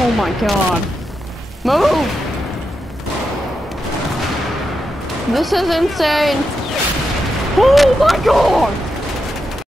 Oh my god. Move! This is insane. Oh my god!